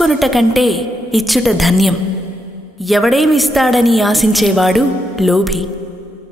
పుచ్చుకొనుట కంటే ఇచ్చుట ధన్యం. ఎవడేమిస్తాడని ఆశించేవాడు లోభి.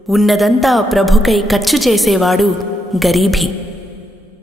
ఉన్నదంతా ప్రభుకై ఖర్చు చేసేవాడు గరీభి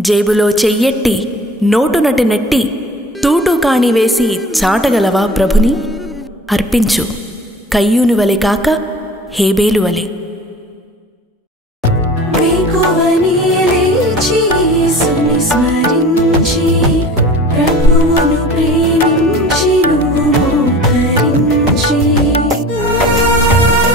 జేబులో చెయ్యెట్టి నోటునటి నెట్టి తూటు కాణి వేసి చాటగలవా ప్రభుని? అర్పించు కయ్యూని వలె కాక హేబేలు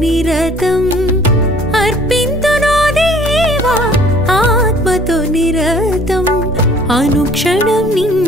నిరతం అర్పింతునో దేవా ఆత్మతో నిరతం అనుక్షణం నిన్నే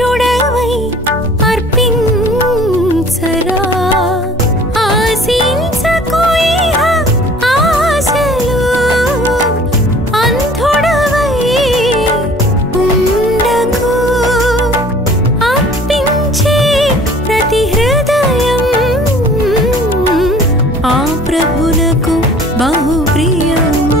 ఆ ప్రభునకు బహు ప్రియము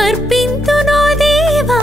అర్పింతునో దేవా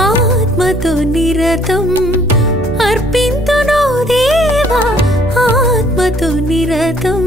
ఆత్మతో నిరతం. అర్పింతునో దేవా ఆత్మతో నిరతం.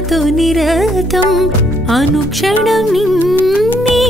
ఆత్మతో నిరతం. అనుక్షణం నిన్నే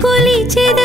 కొలిచెద